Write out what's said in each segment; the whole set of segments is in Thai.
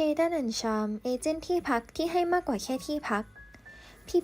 Hayden and Charm เอเจนต์ที่พักที่ให้มากกว่าแค่ที่พัก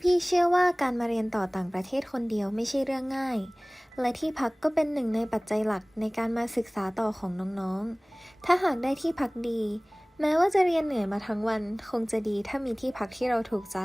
พี่ๆเชื่อว่าการมาเรียนต่อต่างประเทศคนเดียวไม่ใช่เรื่องง่าย และที่พักก็เป็นหนึ่งในปัจจัยหลักในการมาศึกษาต่อของน้องๆ ถ้าหากได้ที่พักดี แม้ว่าจะเรียนเหนื่อยมาทั้งวัน คงจะดีถ้ามีที่พักที่เราถูกใจ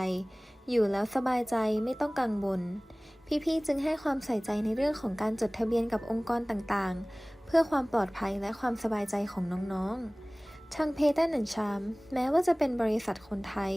อยู่แล้วสบายใจไม่ต้องกังวล พี่ๆจึงให้ความใส่ใจในเรื่องของการจดทะเบียนกับองค์กรต่างๆ เพื่อความปลอดภัยและความสบายใจของน้องๆ ทางเพเตอร์นันชามแม้ว่าจะเป็นบริษัทคนไทย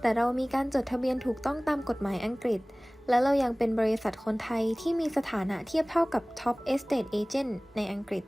แต่เรามีการจดทะเบียนถูกต้องตามกฎหมายอังกฤษ และเรายังเป็นบริษัทคนไทยที่มีสถานะเทียบเท่ากับ Top Estate Agent ในอังกฤษ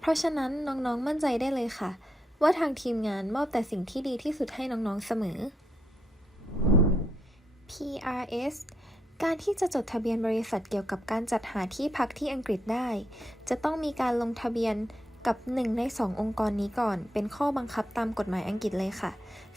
เพราะฉะนั้นน้องๆมั่นใจได้เลยค่ะ ว่าทางทีมงานมอบแต่สิ่งที่ดีที่สุดให้น้องๆเสมอ PRS การที่จะจดทะเบียนบริษัทเกี่ยวกับการจัดหาที่พักที่อังกฤษได้ จะต้องมีการลงทะเบียน กับหนึ่งในสององค์กรนี้ก่อน เป็นข้อบังคับตามกฎหมายอังกฤษเลยค่ะ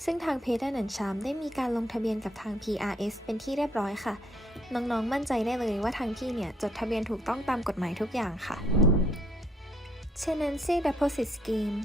ซึ่งทางเพ t e r นันชามได้มีการลงทะเบียนกับทาง PRS เป็นที่เรียบร้อยค่ะ น้องๆ มั่นใจได้เลยว่าทางพี่เนี่ย จดทะเบียนถูกต้องตามกฎหมายทุกอย่างค่ะ Tenancy Deposit Scheme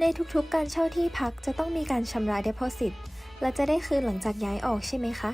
ในทุกๆ การเช่าที่พักจะต้องมีการชำระ Deposit และจะได้คืนหลังจากย้ายออกใช่ไหมคะ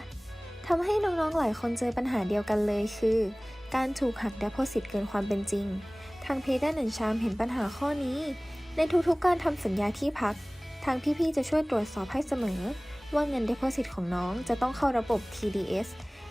ทำให้น้องๆ หลายคนเจอปัญหาเดียวกันเลยคือ การถูกหัก Deposit เกินความเป็นจริง ทางเพดานนันชามเห็นปัญหาข้อนี้ ในทุกๆการทำสัญญาที่พัก ทางพี่ๆจะช่วยตรวจสอบให้เสมอ ว่าเงิน Deposit ของน้องจะต้องเข้าระบบ TDS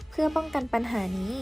เพื่อป้องกันปัญหานี้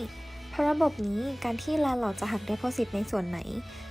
เพราะระบบนี้การที่ลาหลอจะหัก Deposit ในส่วนไหน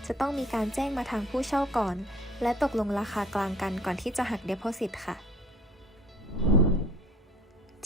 จะต้องมีการแจ้งมาทางผู้เช่าก่อน และตกลงราคากลางกันก่อนที่จะหัก Deposit ค่ะ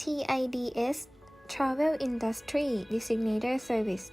TIDS Travel Industry Designator Service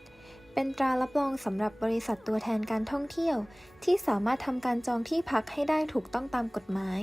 เป็นตรารับรองสำหรับบริษัทตัวแทนการท่องเที่ยว ที่สามารถทำการจองที่พักให้ได้ถูกต้องตามกฎหมาย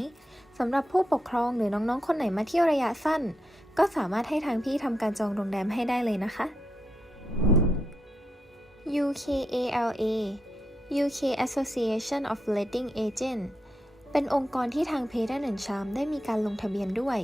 สำหรับผู้ปกครองหรือน้องๆ คนไหนมาเที่ยวระยะสั้น ก็สามารถให้ทางพี่ทำการจองโรงแรมให้ได้เลยนะคะ UKALA UK Association of Letting Agent เป็นองค์กรที่ทางเพดานนันชามได้มีการลงทะเบียนด้วย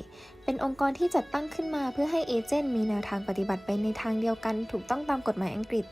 เป็นองค์กรที่จัดตั้งขึ้นมาเพื่อให้เอเจนต์มีแนวทางปฏิบัติไปในทางเดียวกันถูกต้องตามกฎหมายอังกฤษ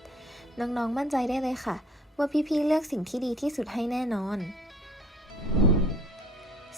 น้องๆมั่นใจได้เลยค่ะ ว่าพี่ๆเลือกสิ่งที่ดีที่สุดให้แน่นอน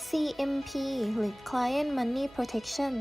CMP หรือ Client Money Protection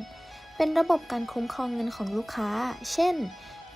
เป็นระบบการคุ้มครองเงินของลูกค้า เช่น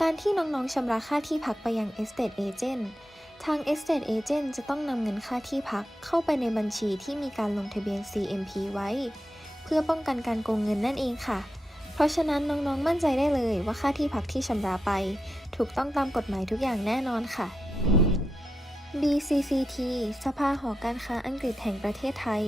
การที่น้องๆชำระค่าที่พักไปยัง Estate Agent ทาง Estate Agent จะต้องนำเงินค่าที่พักเข้าไปในบัญชีที่มีการลงทะเบียน CMP ไว้ เพื่อป้องกันการโกงเงินนั่นเองค่ะ เพราะฉะนั้นน้องๆมั่นใจได้เลยว่าค่าที่พักที่ชำระไป ถูกต้องตามกฎหมายทุกอย่างแน่นอนค่ะ BCCT สภาหอการค้าอังกฤษแห่งประเทศไทย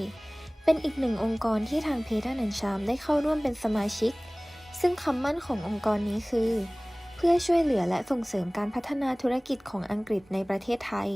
เป็นอีกหนึ่งองค์กรที่ทางเพเทอร์นันชามได้เข้าร่วมเป็นสมาชิก ซึ่งคำมั่นขององค์กรนี้คือ เพื่อช่วยเหลือและส่งเสริมการพัฒนาธุรกิจของอังกฤษในประเทศไทย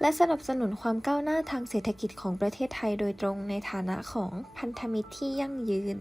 และสนับสนุนความก้าวหน้าทางเศรษฐกิจของประเทศไทยโดยตรงในฐานะของพันธมิตรที่ยั่งยืน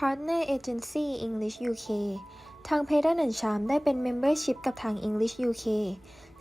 Partner Agency English UK ทางเพดานนันชามได้เป็น Membership กับทาง English UK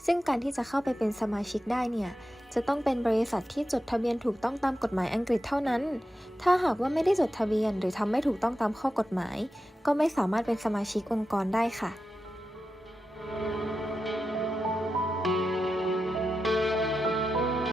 ซึ่งการที่จะเข้าไปเป็นสมาชิกได้เนี่ย จะต้องเป็นบริษัทที่จดทะเบียนถูกต้องตามกฎหมายอังกฤษเท่านั้น ถ้าหากว่าไม่ได้จดทะเบียนหรือทำไม่ถูกต้องตามข้อกฎหมาย ก็ไม่สามารถเป็นสมาชิกองค์กรได้ค่ะ